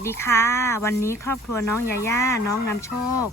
วัสดีค่ะ วันนี้ครอบครัวน้องยาย่า น้องนำโชค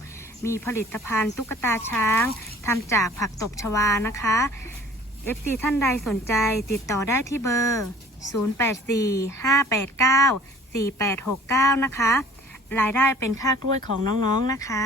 มีผลิตภัณฑ์ตุ๊กตาช้างทำจากผักตบชวานะคะ FT ท่านใดสนใจติดต่อได้ที่เบอร์ 0845894869 นะคะ รายได้เป็นค่ากล้วยของน้องๆนะคะ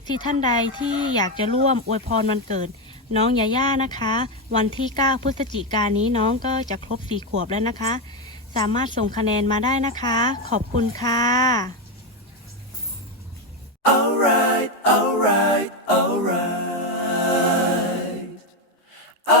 FT ท่านใดที่อยากจะร่วมอวยพรวันเกิด น้องยาย่านะคะ วันที่ 9 พฤศจิกายนนี้น้องก็จะครบ 4 ขวบแล้วนะคะ สามารถส่งคะแนนมาได้นะคะ ขอบคุณค่ะ Alright, alright, alright.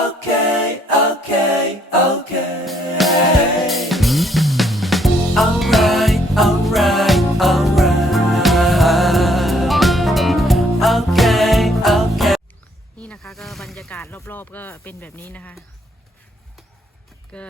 Okay, okay, okay. Alright, alright, alright. Okay, okay. นี่นะคะก็บรรยากาศรอบๆก็เป็นแบบนี้นะคะ ก็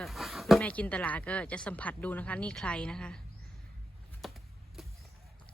คุณแม่จินตลาก็จะสัมผัสดูนะคะ นี่ใครนะคะ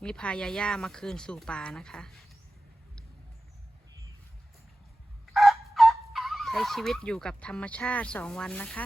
นี่พายาย่ามาคืนสู่ป่านะคะ ใช้ชีวิตอยู่กับธรรมชาติสองวันนะคะ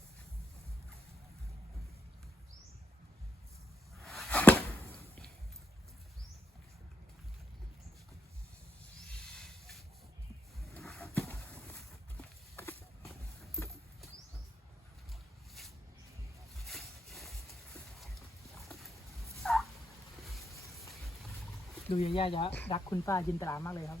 ดูยาย่าจะรักคุณป้าจินตรามากเลยครับ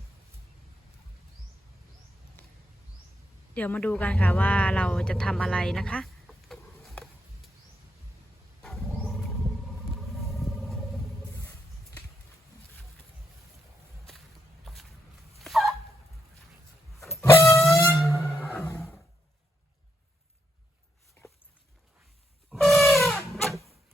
เดี๋ยวมาดูกันค่ะว่าเราจะทำอะไรนะคะ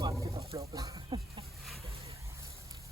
ก่อนคือตอบโลก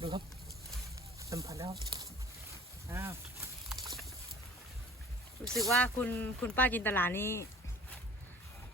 ดูครับ สัมผัสแล้วอ้าว รู้สึก ว่าคุณคุณป้าจินตลานี่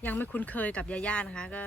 ยังไม่คุ้นเคยกับยาย่านะคะ ก็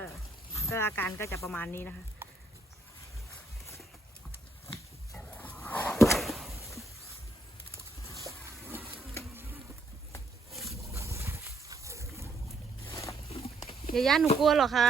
ก็อาการก็จะประมาณนี้นะคะ ยาย่าหนูกลัวเหรอคะ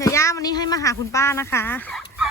ยาย่าวันนี้ให้มาหาคุณป้านะคะ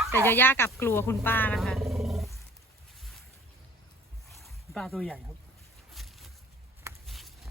แต่ยาย่ากลับกลัวคุณป้านะคะคุณป้าตัวใหญ่ครับ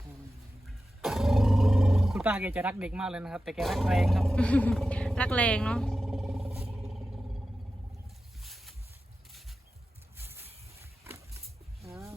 อืมคุณ ป้าแกจะรักเด็กมากเลยนะครับ แต่แกรักแรงครับ รักแรงเนาะอ้าว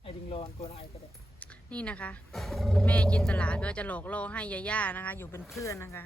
ไอ้ดิงรอนโกนไอ้ก็ได้นี่นะคะ แม่จินตลาก็จะหลอกล่อให้ยาย่านะคะ อยู่เป็นเพื่อนนะคะ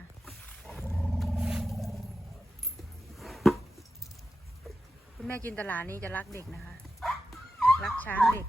คุณแม่จินตลานี่จะรักเด็กนะคะ รักช้างเด็ก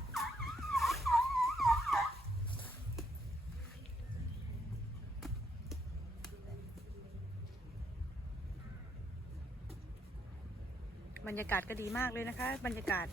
บรรยากาศก็ดีมากเลยนะคะ บรรยากาศ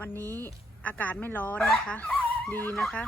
วันนี้อากาศไม่ร้อนนะคะ ดีนะคะ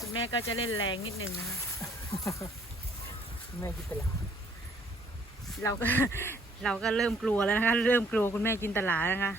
น ก็จะเล่นแรงนิดนึงนะคะคุณแม่จินตลาเราก็เราก็เริ่มกลัวแล้วนะคะ เริ่มกลัวคุณแม่จินตลานะคะ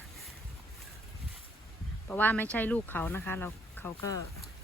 เพราะว่าไม่ใช่ลูกเขานะคะ เราเขาก็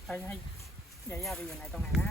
ไปให้ยาย่าไปอยู่ไหนตรงไหนนะ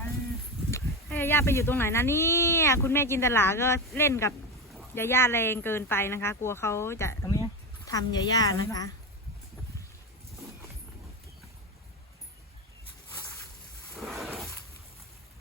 ให้ยาย่าไปอยู่ตรงไหนนะเนี่ยคุณแม่จินตลาก็เล่นกับยาย่าแรงเกินไปนะคะ กลัวเขาจะตรงนี้ทำยาย่านะคะ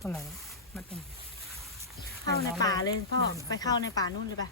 รงไหนมันตรงเข้าในป่าเลยพ่อเดินไปเข้าในป่านู่นเลยปะ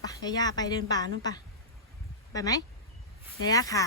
ไปยาย่าไปเดินป่านู่นปะไปไหมยาย่าขา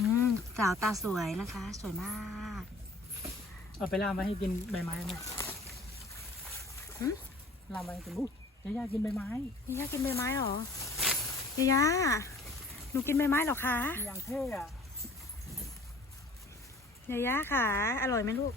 อืมสาวตาสวยนะคะ สวยมาก เอาไปล่ามไว้ให้กินใบไม้ไหมหึล่ามไว้ให้กินอุ้ยยาย่ากินใบไม้ยาย่ากินใบไม้เหรอยาย่าหนูกินใบไม้เหรอคะอย่างเท่อะยาย่าค่ะ อร่อยไหมลูก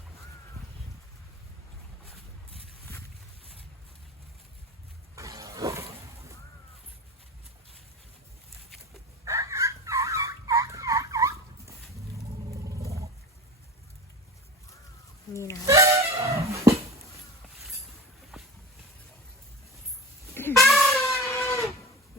นี่นะคะ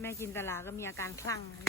แม่จินตลาก็มีอาการคลั่งนะ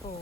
โอ้